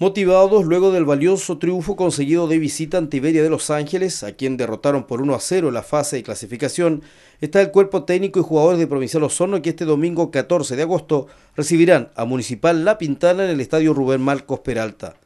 Motivados luego del valioso triunfo conseguido de visita ante Iberia de Los Ángeles, a quien derrotaron por 1 a 0 en la fase de clasificación, está el cuerpo técnico y jugadores de Provincial Osorno que este domingo 14 de agosto recibirán a Municipal La Pintana en el estadio Rubén Marcos Peralta.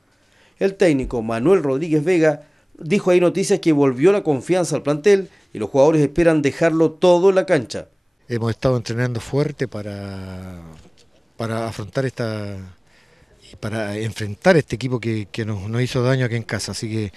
El técnico Manuel Rodríguez Vega dijo ahí noticias que volvió la confianza al plantel y los jugadores esperan dejarlo todo en la cancha. Hemos estado entrenando fuerte para, para afrontar esta para enfrentar este equipo que, nos, hizo daño aquí en casa. Así que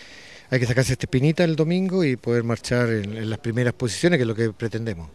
hay que sacarse esta espinita el domingo y poder marchar en, las primeras posiciones, que es lo que pretendemos.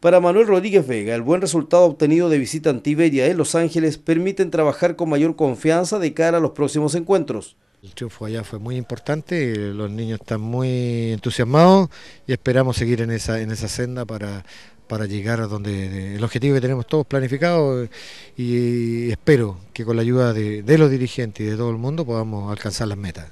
Para Manuel Rodríguez Vega, el buen resultado obtenido de visita ante Iberia en Los Ángeles permiten trabajar con mayor confianza de cara a los próximos encuentros. El triunfo allá fue muy importante, los niños están muy entusiasmados y esperamos seguir en esa, en esa senda para, para llegar a donde el objetivo que tenemos todos planificados y espero que con la ayuda de, los dirigentes y de todo el mundo podamos alcanzar las metas.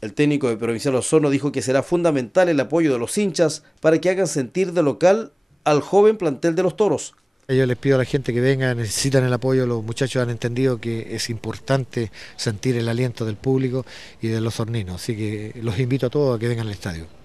El técnico de Provincial Osorno dijo que será fundamental el apoyo de los hinchas para que hagan sentir de local al joven plantel de los toros. Yo les pido a la gente que venga, necesitan el apoyo, los muchachos han entendido que es importante sentir el aliento del público y de los horninos, así que los invito a todos a que vengan al estadio.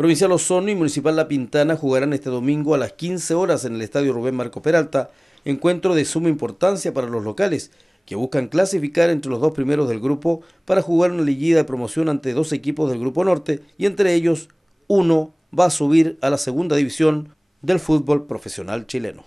Provincial Osorno y Municipal La Pintana jugarán este domingo a las 15 horas en el Estadio Rubén Marco Peralta, encuentro de suma importancia para los locales, que buscan clasificar entre los dos primeros del grupo para jugar una liguilla de promoción ante dos equipos del Grupo Norte y entre ellos uno va a subir a la segunda división del fútbol profesional chileno.